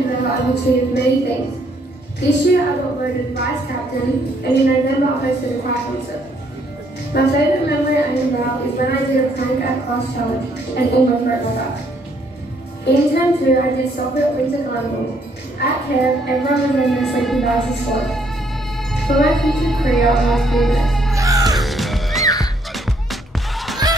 November, I've achieved many things. This year I got voted vice captain and in November I hosted a choir concert. My favourite memory at Annabelle is when I did a plank at class challenge and almost broke my back. In term 2 I did soccer at Winter Carnival. At camp everyone was in their sleeping bags to. For my future career I must be this. You're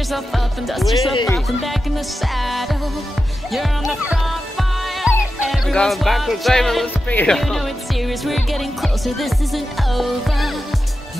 yourself up and dust yourself off and back in the saddle. You're on the front line. Everyone's going watching. over the speed. You know it's serious. We're getting closer. This isn't over.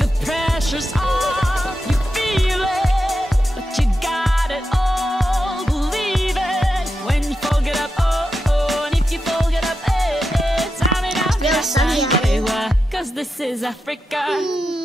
The pressure's on. You feel it, but you got it all. Believe it. When you fall, get up. Oh oh, and if you fall, get up. Eh eh. Time it out. Real sunny out here. Cause this is Africa. Mm.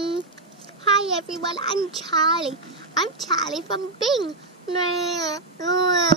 Hi everyone, I'm Charlie. I'm Charlie from Bing. Go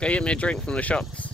get me a drink from the shops.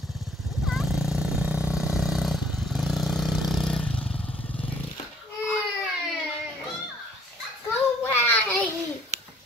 Go away!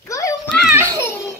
Go away!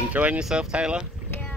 Enjoying yourself, Taylor? yeah.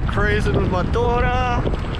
Out cruising with my daughter.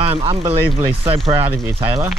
I'm unbelievably so proud of you, Taylor.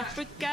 Africa.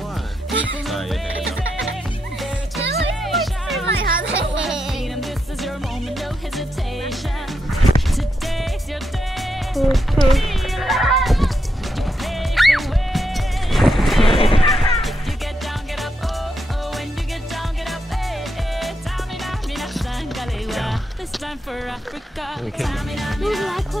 Tsamina, mina, zangalewa. This time for Africa. Do mina, I do-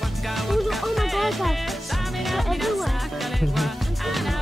waka, Oh my god, guys. Mina, everywhere. zangalewa. Ana,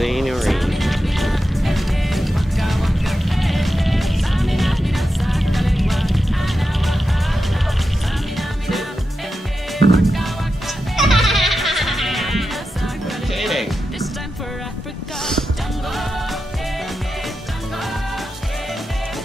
eh.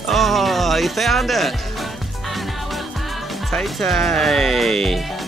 Oh, you found it. Tay Tay.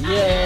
Yay.